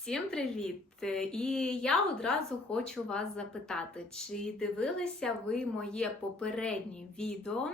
Всім привіт! І я одразу хочу вас запитати, чи дивилися ви моє попереднє відео,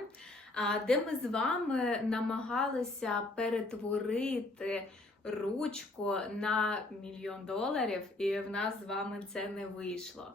де ми з вами намагалися перетворити ручку на мільйон доларів, і в нас з вами це не вийшло.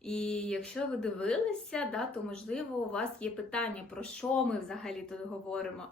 І якщо ви дивилися, да, то можливо у вас є питання, про що ми взагалі тут говоримо.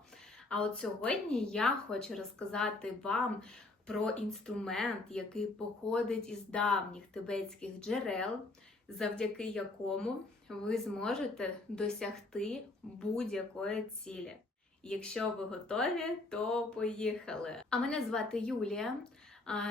А от сьогодні я хочу розказати вам про інструмент, який походить із давніх тибетських джерел, завдяки якому ви зможете досягти будь-якої цілі. Якщо ви готові, то поїхали! А мене звати Юлія.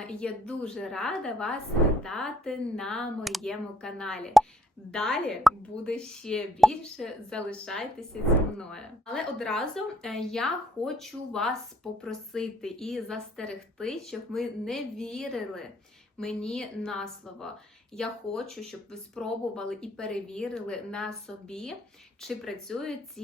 Я дуже рада вас вітати на моєму каналі. Далі буде ще більше. Залишайтеся зі мною. Але одразу е, я хочу вас попросити і застерегти, щоб ви не вірили мені на слово. Я хочу, щоб ви спробували і перевірили на собі, чи працюють ці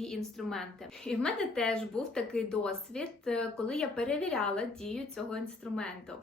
інструменти. І в мене теж був такий досвід, е, коли я перевіряла дію цього інструменту.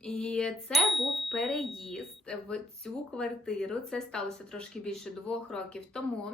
І це був переїзд в цю квартиру. Це сталося трошки більше двох років тому.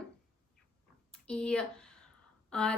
І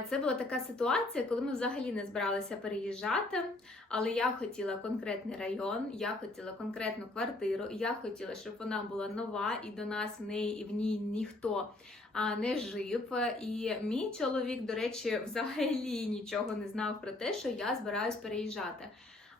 це була така ситуація, коли ми взагалі не збиралися переїжджати. Але я хотіла конкретний район, я хотіла конкретну квартиру, я хотіла, щоб вона була нова, і до нас в неї і в ній ніхто не жив. І мій чоловік, до речі, взагалі нічого не знав про те, що я збираюсь переїжджати.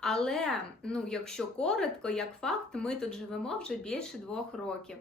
Але, ну, якщо коротко, як факт, ми тут живемо вже більше двох років.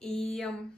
І ем,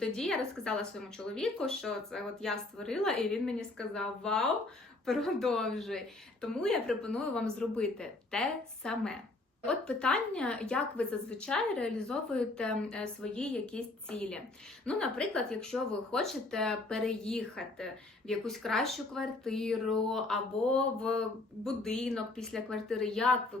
тоді я розказала своєму чоловіку, що це от я створила, і він мені сказав: Вау, продовжуй! Тому я пропоную вам зробити те саме. От питання, як ви зазвичай реалізовуєте е, свої якісь цілі. Ну, наприклад, якщо ви хочете переїхати в якусь кращу квартиру або в будинок після квартири, як ви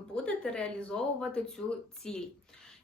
будете реалізовувати цю ціль?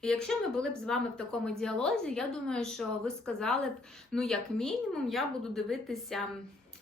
І якщо ми були б з вами в такому діалозі, я думаю, що ви сказали б, ну, як мінімум, я буду дивитися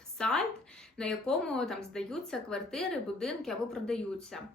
сайт, на якому там здаються квартири, будинки або продаються.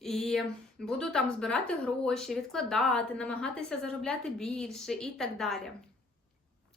І буду там збирати гроші, відкладати, намагатися заробляти більше і так далі.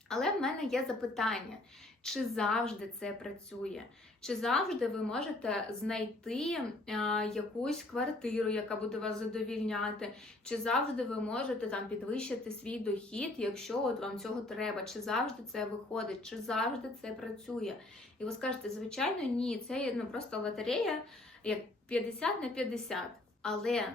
Але в мене є запитання, чи завжди це працює? Чи завжди ви можете знайти а, якусь квартиру, яка буде вас задовільняти? Чи завжди ви можете там підвищити свій дохід, якщо от вам цього треба? Чи завжди це виходить? Чи завжди це працює? І ви скажете, звичайно, ні, це ну, просто лотерея як 50 на 50. Але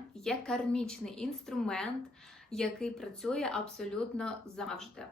є кармічний інструмент, який працює абсолютно завжди.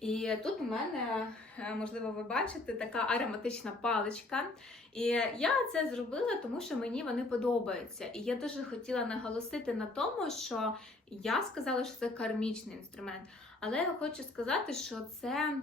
І тут у мене, е, можливо, ви бачите, така ароматична паличка. І я це зробила, тому що мені вони подобаються. І я дуже хотіла наголосити на тому, що я сказала, що це кармічний інструмент. Але я хочу сказати, що це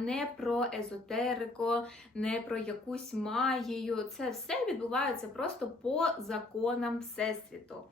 не про езотерику, не про якусь магію. Це все відбувається просто по законам Всесвіту.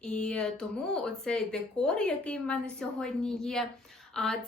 І тому оцей декор, який в мене сьогодні є,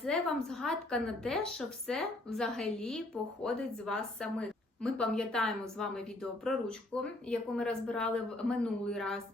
це вам згадка на те, що все взагалі походить з вас самих. Ми пам'ятаємо з вами відео про ручку, яку ми розбирали в минулий раз.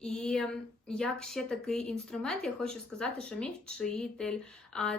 І як ще такий інструмент, я хочу сказати, що мій вчитель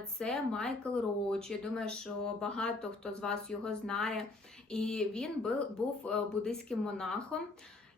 це Майкл Роуч. Я думаю, що багато хто з вас його знає. І він був е, буддийським монахом.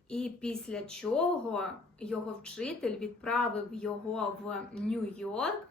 І після чого його вчитель відправив його в Нью-Йорк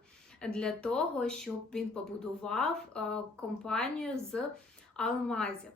для того, щоб він побудував е, компанію з алмазів.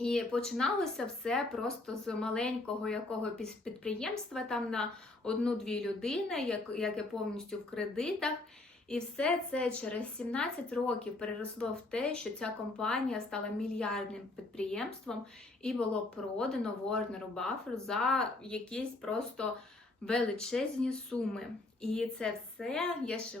І починалося все просто з маленького якого підприємства, там на одну-дві людини, як, яке повністю в кредитах. І все це через 17 років переросло в те, що ця компанія стала мільярдним підприємством і було продано Ворнеру Бафферу за якісь просто величезні суми. І це все Яши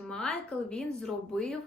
Майкл він зробив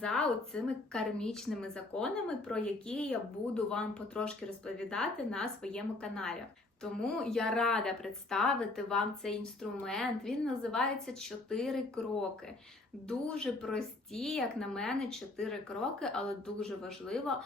за цими кармічними законами, про які я буду вам потрошки розповідати на своєму каналі. Тому я рада представити вам цей інструмент. Він називається чотири кроки. Дуже прості, як на мене, чотири кроки, але дуже важливо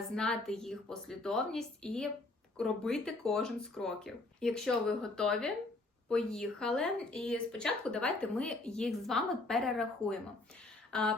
знати їх послідовність і робити кожен з кроків. Якщо ви готові, Поїхали. І спочатку давайте ми їх з вами перерахуємо.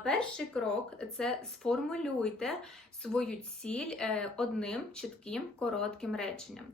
Перший крок це сформулюйте свою ціль е, одним чітким коротким реченням.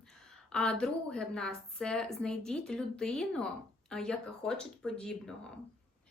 А друге в нас це знайдіть людину, яка хоче подібного.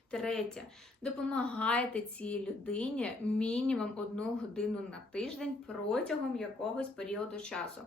Третє, допомагайте цій людині мінімум одну годину на тиждень протягом якогось періоду часу.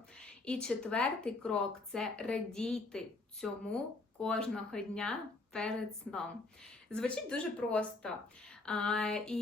І четвертий крок це радійте цьому кожного дня перед сном. Звучить дуже просто. А, і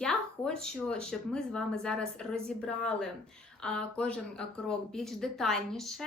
я хочу, щоб ми з вами зараз розібрали а, кожен крок більш детальніше.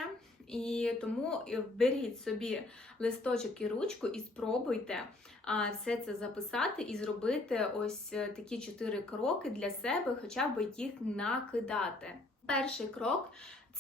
І тому беріть собі листочок і ручку і спробуйте а, все це записати і зробити ось такі чотири кроки для себе, хоча б їх накидати. Перший крок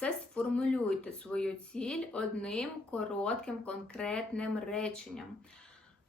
це сформулюйте свою ціль одним коротким конкретним реченням.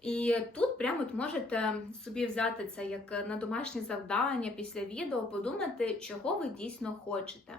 І тут прямо можете собі взяти це як на домашнє завдання після відео, подумати, чого ви дійсно хочете.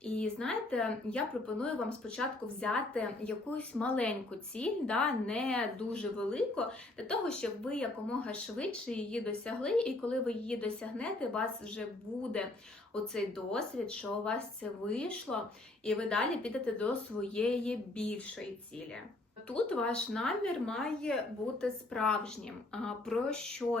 І знаєте, я пропоную вам спочатку взяти якусь маленьку ціль, да, не дуже велику, для того, щоб ви якомога швидше її досягли, і коли ви її досягнете, у вас вже буде оцей досвід, що у вас це вийшло, і ви далі підете до своєї більшої цілі. Тут ваш намір має бути справжнім. Про що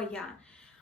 я?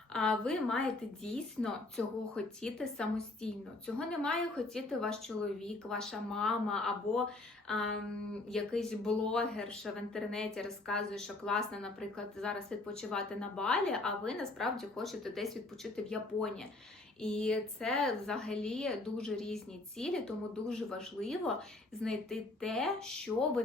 А ви маєте дійсно цього хотіти самостійно. Цього не має хотіти ваш чоловік, ваша мама або ем, якийсь блогер, що в інтернеті розказує, що класно, наприклад, зараз відпочивати на балі, а ви насправді хочете десь відпочити в Японії. І це взагалі дуже різні цілі, тому дуже важливо знайти те, що ви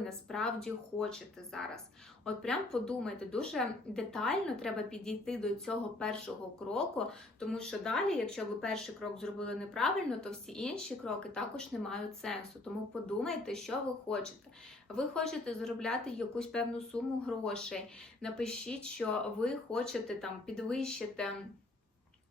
насправді хочете зараз. От прям подумайте, дуже детально треба підійти до цього першого кроку, тому що далі, якщо ви перший крок зробили неправильно, то всі інші кроки також не мають сенсу. Тому подумайте, що ви хочете. Ви хочете заробляти якусь певну суму грошей. Напишіть, що ви хочете там підвищити.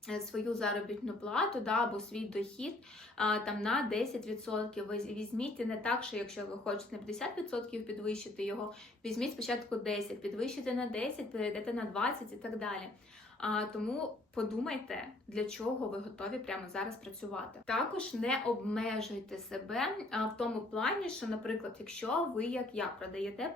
Е, свою заробітну плату да, або свій дохід а, там на 10%. Ви візьміть не так, що якщо ви хочете на 50% підвищити його, візьміть спочатку 10%, підвищите на 10, перейдете на 20 і так далі. А, Тому подумайте, для чого ви готові прямо зараз працювати. Також не обмежуйте себе а, в тому плані, що, наприклад, якщо ви, як я, продаєте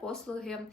послуги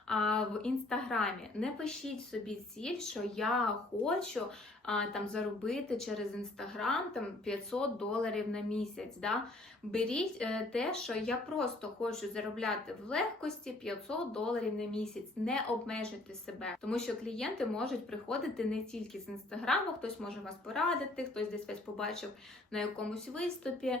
в інстаграмі, не пишіть собі ціль, що я хочу а, там заробити через інстаграм там 500 доларів на місяць. Да? Беріть е, те, що я просто хочу заробляти в легкості 500 доларів на місяць. Не обмежуйте себе, тому що клієнти можуть приходити не тільки з інстаграму, хтось може вас порадити, хтось десь побачив на якомусь виступі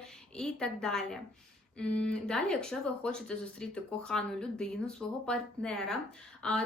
і так далі. Далі, якщо ви хочете зустріти кохану людину, свого партнера,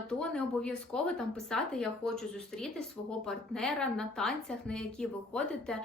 то не обов'язково там писати Я хочу зустріти свого партнера на танцях, на які ви ходите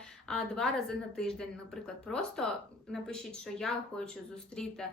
два рази на тиждень. Наприклад, просто напишіть, що я хочу зустріти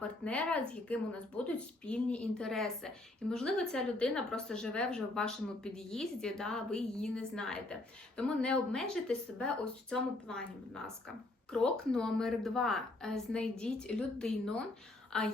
партнера, з яким у нас будуть спільні інтереси. І, можливо, ця людина просто живе вже в вашому під'їзді, да, ви її не знаєте. Тому не обмежуйте себе ось в цьому плані, будь ласка. Крок номер два: е, знайдіть людину,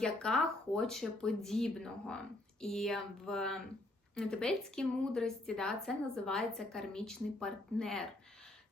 яка хоче подібного. І в тибетській мудрості да, це називається кармічний партнер.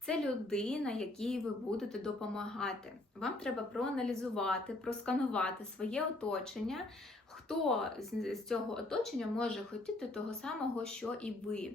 Це людина, якій ви будете допомагати. Вам треба проаналізувати, просканувати своє оточення, хто з цього оточення може хотіти того самого, що і ви.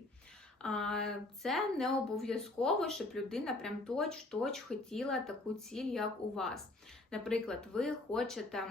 Це не обов'язково, щоб людина прям точ-точ хотіла таку ціль, як у вас. Наприклад, ви хочете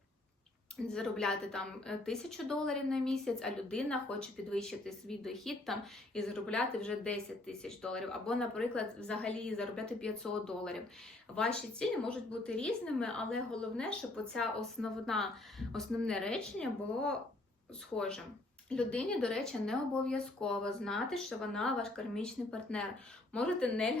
заробляти там е, тисячу доларів на місяць, а людина хоче підвищити свій дохід там і заробляти вже 10 тисяч доларів, або, наприклад, взагалі заробляти 500 доларів. Ваші цілі можуть бути різними, але головне, щоб оця основна, основне речення було схожим. Людині, до речі, не обов'язково знати, що вона ваш кармічний партнер. Можете не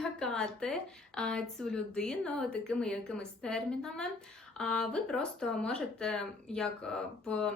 лякати а, цю людину такими якимись термінами. А ви просто можете як е, по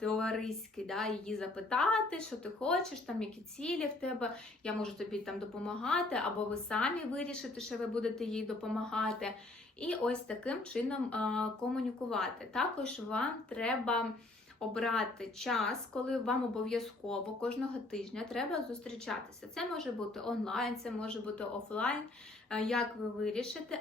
товариськи да, її запитати, що ти хочеш, там які цілі в тебе, я можу тобі там допомагати, або ви самі вирішите, що ви будете їй допомагати. І ось таким чином а, комунікувати. Також вам треба обрати час, коли вам обов'язково кожного тижня треба зустрічатися. Це може бути онлайн, це може бути офлайн, е, як ви вирішите,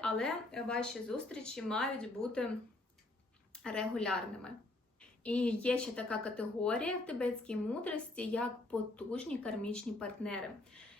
але ваші зустрічі мають бути регулярними. І є ще така категорія в тибетській мудрості, як потужні кармічні партнери.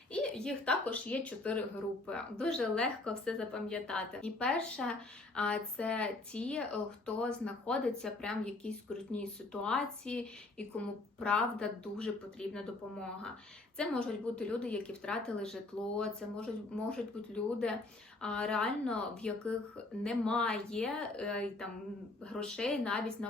І їх також є чотири групи. Дуже легко все запам'ятати. І перша а, це ті, хто знаходиться прямо в якійсь скрутній ситуації і кому правда дуже потрібна допомога. Це можуть бути люди, які втратили житло, це можуть можуть бути люди, реально в яких немає е, там грошей навіть на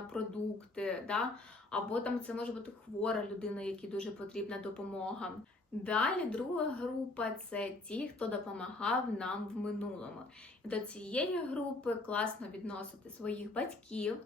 продукти. Да? Або там це може бути хвора людина, якій дуже потрібна допомога. Далі друга група це ті, хто допомагав нам в минулому. І до цієї групи класно відносити своїх батьків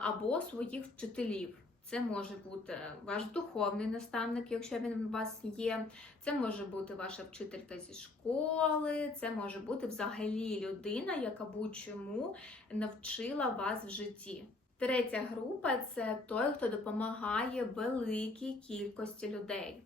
або своїх вчителів. Це може бути ваш духовний наставник, якщо він у вас є. Це може бути ваша вчителька зі школи, це може бути взагалі людина, яка будь-чому навчила вас в житті. Третя група це той, хто допомагає великій кількості людей.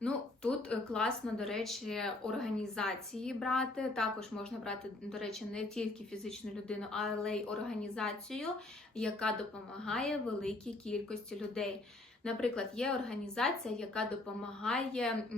Ну, тут е, класно, до речі, організації брати. Також можна брати, до речі, не тільки фізичну людину, але й організацію, яка допомагає великій кількості людей. Наприклад, є організація, яка допомагає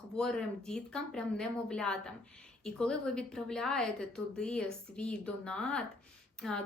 хворим діткам, прям немовлятам. І коли ви відправляєте туди свій донат,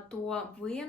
то ви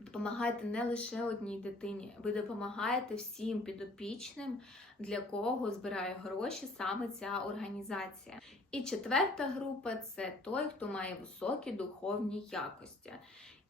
допомагаєте не лише одній дитині, ви допомагаєте всім підопічним, для кого збирає гроші саме ця організація. І четверта група це той, хто має високі духовні якості.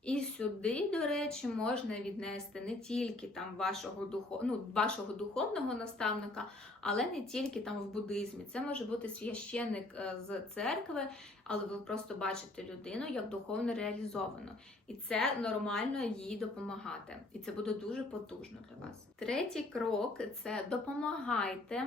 І сюди, до речі, можна віднести не тільки там вашого духов... ну, вашого духовного наставника, але не тільки там в буддизмі. Це може бути священник е, з церкви, але ви просто бачите людину як духовно реалізовану. І це нормально їй допомагати. І це буде дуже потужно для вас. Третій крок це допомагайте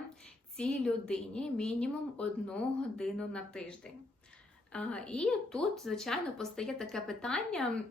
цій людині мінімум одну годину на тиждень. І тут, звичайно, постає таке питання: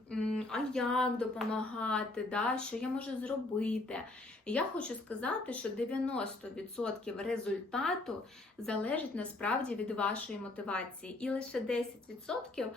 а як допомагати, да? що я можу зробити? Я хочу сказати, що 90% результату залежить насправді від вашої мотивації, і лише 10%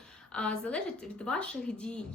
залежить від ваших дій.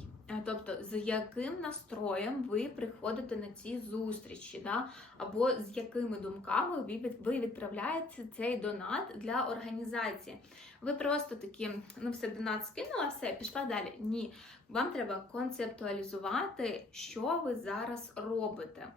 Тобто, з яким настроєм ви приходите на ці зустрічі, да? або з якими думками ви відправляєте цей донат для організації. Ви просто такі, ну все, донат скинула, все, пішла далі. Ні, вам треба концептуалізувати, що ви зараз робите.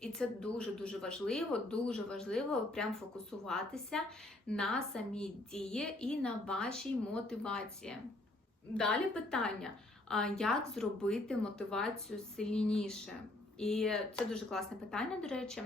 І це дуже-дуже важливо, дуже важливо прям фокусуватися на самій дії і на вашій мотивації. Далі питання: як зробити мотивацію сильніше? І це дуже класне питання, до речі.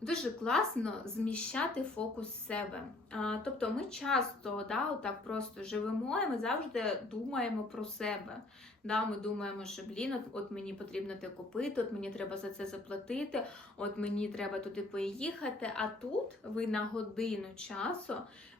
Дуже класно зміщати фокус себе. А, Тобто ми часто да, отак просто живемо, і ми завжди думаємо про себе. Да, Ми думаємо, що блін, от, от мені потрібно те купити, от мені треба за це заплатити, от мені треба туди поїхати. А тут ви на годину часу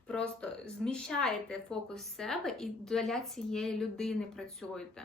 просто зміщаєте фокус себе і для цієї людини працюєте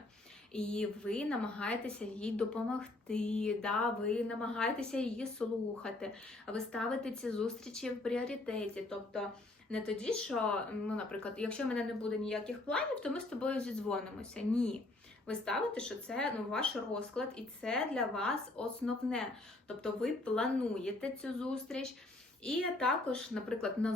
і ви намагаєтеся їй допомогти, да, ви намагаєтеся її слухати, ви ставите ці зустрічі в пріоритеті. Тобто не тоді, що, ну, наприклад, якщо в мене не буде ніяких планів, то ми з тобою зідзвонимося. Ні. Ви ставите, що це ну, ваш розклад, і це для вас основне. Тобто ви плануєте цю зустріч. І також, наприклад, на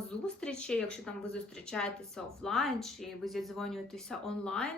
зустрічі, якщо там ви зустрічаєтеся офлайн чи ви зідзвонюєтеся онлайн,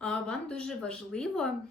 вам дуже важливо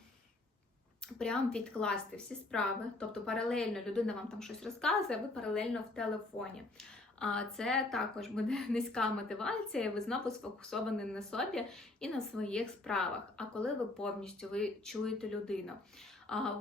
прям відкласти всі справи. Тобто паралельно людина вам там щось розказує, а ви паралельно в телефоні. А це також буде низька мотивація, ви знову сфокусовані на собі і на своїх справах. А коли ви повністю ви чуєте людину,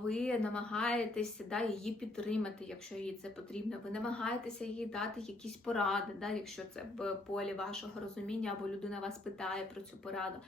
ви намагаєтеся да, її підтримати, якщо їй це потрібно. Ви намагаєтеся їй дати якісь поради, да, якщо це в полі вашого розуміння, або людина вас питає про цю пораду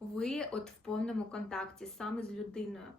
ви от в повному контакті саме з людиною.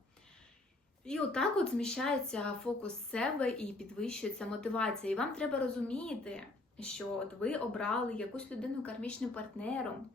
І отак от зміщається фокус себе і підвищується мотивація. І вам треба розуміти, що от ви обрали якусь людину кармічним партнером.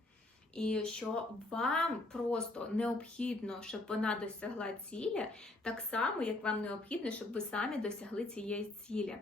І що вам просто необхідно, щоб вона досягла цілі, так само, як вам необхідно, щоб ви самі досягли цієї цілі.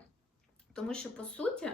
Тому що, по суті,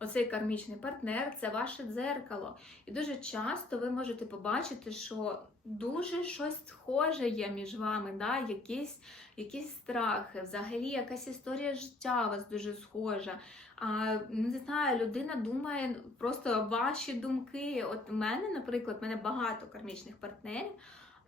оцей кармічний партнер це ваше дзеркало. І дуже часто ви можете побачити, що дуже щось схоже є між вами, да? якісь, якісь страхи, взагалі якась історія життя у вас дуже схожа. А, не знаю, людина думає просто ваші думки. От у мене, наприклад, в мене багато кармічних партнерів.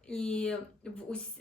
І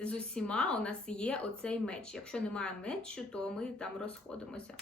з усіма у нас є оцей меч. Якщо немає мечу, то ми там розходимося.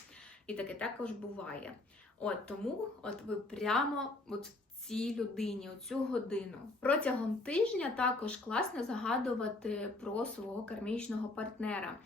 І таке також буває. От тому, от ви прямо от цій людині, у цю годину. Протягом тижня також класно загадувати про свого кармічного партнера.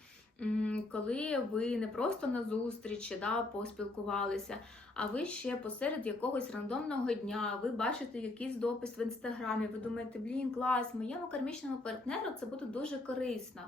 Коли ви не просто на зустрічі да, поспілкувалися, а ви ще посеред якогось рандомного дня, ви бачите якийсь допис в інстаграмі, ви думаєте, блін, клас, моєму кармічному партнеру це буде дуже корисно.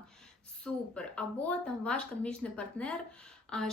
Супер. Або там ваш кармічний партнер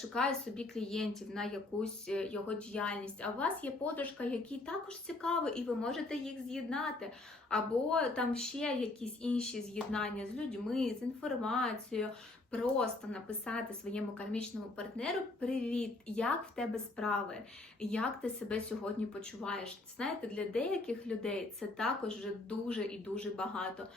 шукає собі клієнтів на якусь е, його діяльність. А у вас є подружка, якій також цікаво, і ви можете їх з'єднати. Або там ще якісь інші з'єднання з людьми, з інформацією. Просто написати своєму кармічному партнеру Привіт, як в тебе справи? Як ти себе сьогодні почуваєш? Знаєте, для деяких людей це також вже дуже і дуже багато.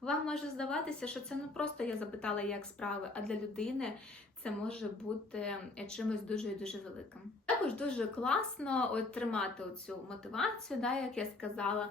Вам може здаватися, що це ну просто я запитала, як справи, а для людини це може бути чимось дуже дуже великим. Також дуже класно от, тримати оцю мотивацію, да, як я сказала.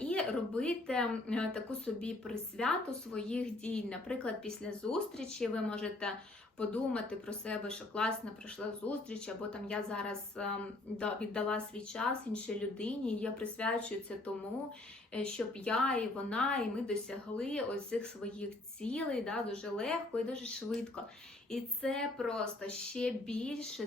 І робити е, таку собі присвяту своїх дій. Наприклад, після зустрічі ви можете подумати про себе, що класно пройшла зустріч, або там я зараз ем, віддала свій час іншій людині, і я присвячую це тому, е, щоб я і вона, і ми досягли ось цих своїх цілей да, дуже легко і дуже швидко. І це просто ще більше,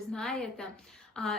знаєте,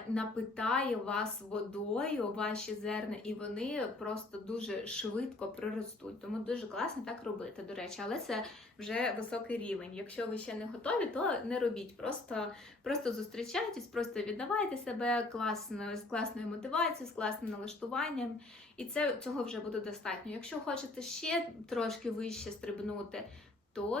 напитає вас водою, ваші зерна, і вони просто дуже швидко приростуть. Тому дуже класно так робити, до речі, але це вже високий рівень. Якщо ви ще не готові, то не робіть. Просто, просто зустрічайтесь, просто віддавайте себе класною, з класною мотивацією, з класним налаштуванням, і це цього вже буде достатньо. Якщо хочете ще трошки вище стрибнути, то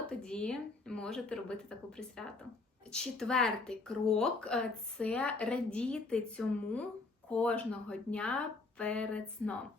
тоді можете робити таку присвяту. Четвертий крок е, це радіти цьому кожного дня перед сном.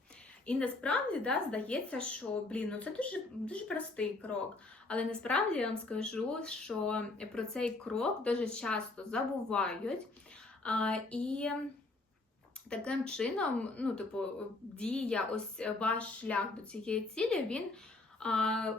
І насправді да, здається, що блін, ну це дуже дуже простий крок. Але насправді я вам скажу, що про цей крок дуже часто забувають. А, і таким чином, ну, типу, дія, ось ваш шлях до цієї цілі, він а,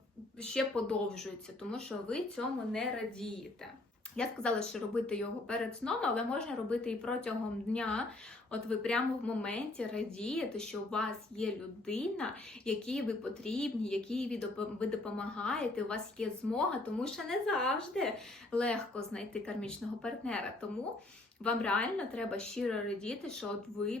ще подовжується, тому що ви цьому не радієте. Я сказала, що робити його перед сном, але можна робити і протягом дня. От ви прямо в моменті радієте, що у вас є людина, якій ви потрібні, якій ви допо- ви допомагаєте, у вас є змога, тому що не завжди легко знайти кармічного партнера. Тому вам реально треба щиро радіти, що от ви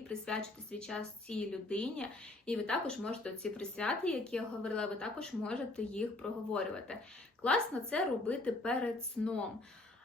присвячите свій час цій людині, і ви також можете ці присвяти, які я говорила, ви також можете їх проговорювати. Класно це робити перед сном.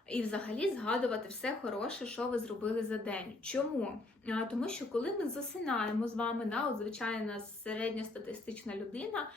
І взагалі згадувати все хороше, що ви зробили за день. Чому? Тому що коли ми засинаємо з вами, да, от звичайна середньостатистична людина,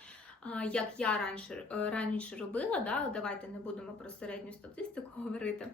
як я раніше, е, раніше робила, да, давайте не будемо про середню статистику говорити.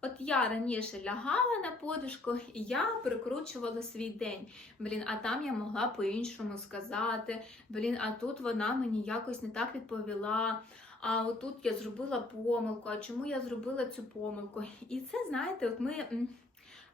От я раніше лягала на подушку, і я прикручувала свій день. Блін, а там я могла по-іншому сказати. Блін, а тут вона мені якось не так відповіла. А отут я зробила помилку. А чому я зробила цю помилку? І це, знаєте, от ми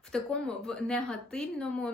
в такому в негативному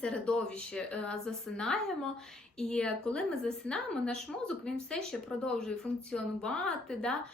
середовищі е, засинаємо. І коли ми засинаємо, наш мозок він все ще продовжує функціонувати. Да?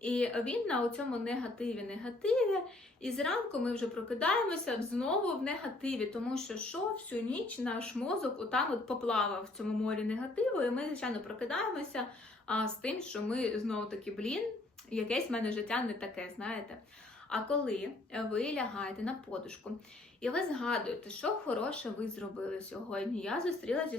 І він на цьому негативі, негативі. І зранку ми вже прокидаємося знову в негативі, тому що що всю ніч наш мозок отам от поплавав в цьому морі негативу, і ми, звичайно, прокидаємося а, з тим, що ми знову таки, блін, якесь в мене життя не таке, знаєте. А коли ви лягаєте на подушку і ви згадуєте, що хороше ви зробили сьогодні. Я зустрілася зі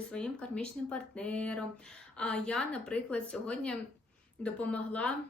своїм кармічним партнером. А я, наприклад, сьогодні допомогла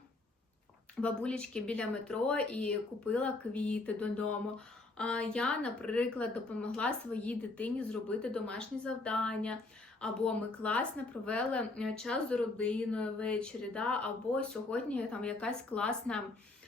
бабулечки біля метро і купила квіти додому. А я, наприклад, допомогла своїй дитині зробити домашні завдання. Або ми класно провели е, час з родиною ввечері, да? або сьогодні там якась класна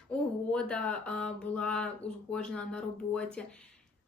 угода а, була узгоджена на роботі.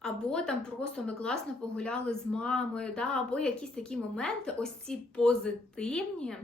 Або там просто ми класно погуляли з мамою, да? або якісь такі моменти, ось ці позитивні,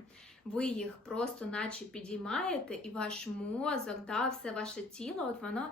ви їх просто наче підіймаєте, і ваш мозок, да, все ваше тіло, от воно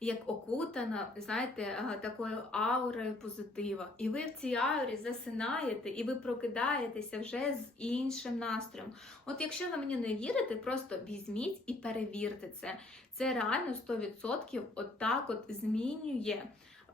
як окутано, знаєте, е, такою аурою позитива. І ви в цій аурі засинаєте, і ви прокидаєтеся вже з іншим настроєм. От якщо ви мені не вірите, просто візьміть і перевірте це. Це реально 100% от так от змінює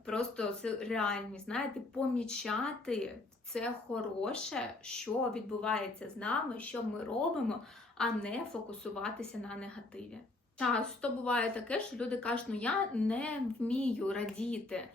просто реальність, знаєте, помічати це хороше, що відбувається з нами, що ми робимо, а не фокусуватися на негативі. Часто буває таке, що люди кажуть, ну я не вмію радіти.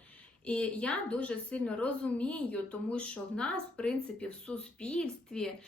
І я дуже сильно розумію, тому що в нас, в принципі, в суспільстві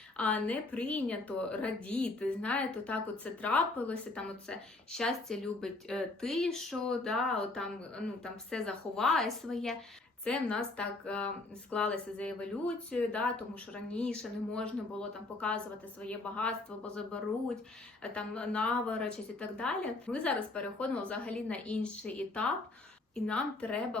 не прийнято радіти. Знаєте, так оце трапилося, там оце щастя любить е, тишу, да, там, ну, там все заховає своє. Це в нас так е, склалося за еволюцією, да, тому що раніше не можна було там показувати своє багатство, бо заберуть е, там наворочать і так далі. Ми зараз переходимо взагалі на інший етап. І нам треба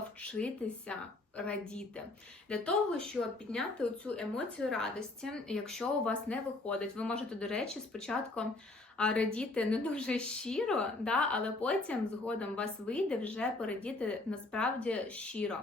вчитися радіти для того, щоб підняти оцю емоцію радості. Якщо у вас не виходить, ви можете, до речі, спочатку радіти не дуже щиро, да, але потім згодом вас вийде вже порадіти насправді щиро.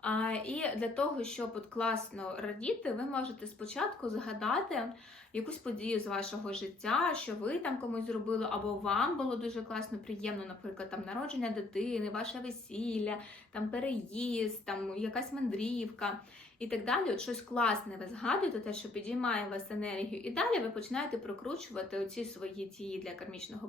А, І для того, щоб от класно радіти, ви можете спочатку згадати якусь подію з вашого життя, що ви там комусь зробили, або вам було дуже класно, приємно, наприклад, там народження дитини, ваше весілля, там переїзд, там якась мандрівка і так далі. От щось класне ви згадуєте, те, що підіймає вас енергію, і далі ви починаєте прокручувати оці свої дії для кармічного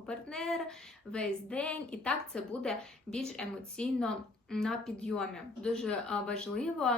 партнера весь день, і так це буде більш емоційно на підйомі. Дуже важливо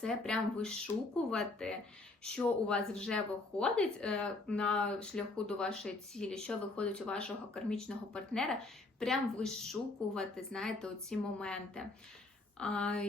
це прям вишукувати, що у вас вже виходить е, на шляху до вашої цілі, що виходить у вашого кармічного партнера, прям вишукувати, знаєте, оці моменти.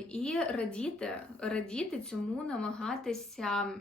І радіти, радіти цьому, намагатися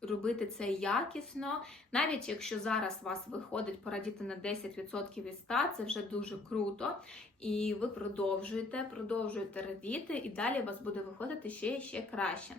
робити це якісно. Навіть якщо зараз вас виходить порадіти на 10% від 100, це вже дуже круто. І ви продовжуєте, продовжуєте радіти, і далі у вас буде виходити ще і ще краще.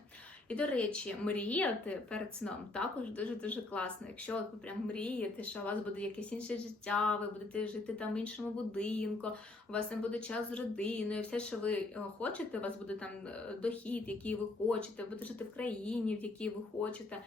І, до речі, мріяти перед сном також дуже-дуже класно. Якщо ви прям мрієте, що у вас буде якесь інше життя, ви будете жити там в іншому будинку, у вас не буде час з родиною, все, що ви е, хочете, у вас буде там е, дохід, який ви хочете, ви будете жити в країні, в якій ви хочете.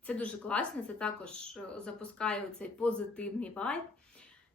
Це дуже класно, це також е, запускає цей позитивний вайб.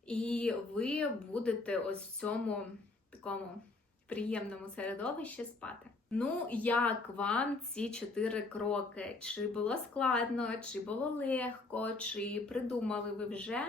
І ви будете ось в цьому такому приємному середовищі спати. Ну, як вам ці чотири кроки? Чи було складно, чи було легко, чи придумали ви вже,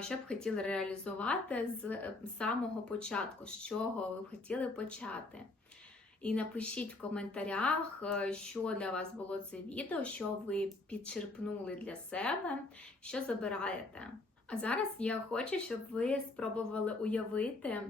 що б хотіли реалізувати з самого початку, з чого ви хотіли почати? І напишіть в коментарях, е, що для вас було це відео, що ви підчерпнули для себе, що забираєте. А зараз я хочу, щоб ви спробували уявити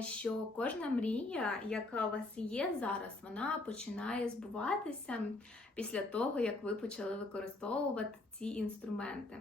що кожна мрія, яка у вас є зараз, вона починає збуватися після того, як ви почали використовувати ці інструменти.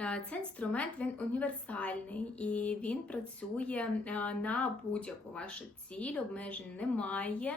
Е, цей інструмент він універсальний і він працює е, на будь-яку вашу ціль, обмежень немає,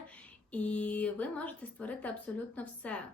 і ви можете створити абсолютно все.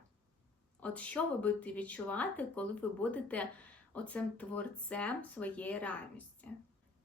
От що ви будете відчувати, коли ви будете оцим творцем своєї реальності?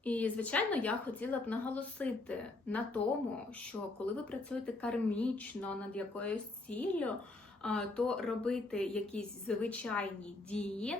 І, звичайно, я хотіла б наголосити на тому, що коли ви працюєте кармічно над якоюсь ціллю, то робити якісь звичайні дії,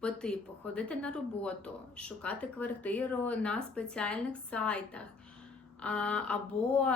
по типу ходити на роботу, шукати квартиру на спеціальних сайтах, або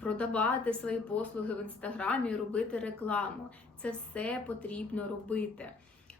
продавати свої послуги в інстаграмі, робити рекламу. Це все потрібно робити.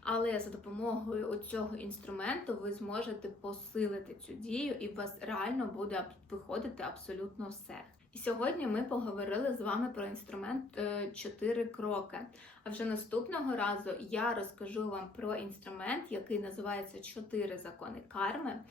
Але за допомогою цього інструменту ви зможете посилити цю дію, і у вас реально буде виходити абсолютно все. І сьогодні ми поговорили з вами про інструмент 4 е, кроки. А вже наступного разу я розкажу вам про інструмент, який називається 4 закони карми.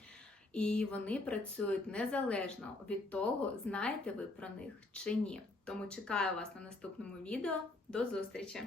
І вони працюють незалежно від того, знаєте ви про них чи ні. Тому чекаю вас на наступному відео. До зустрічі!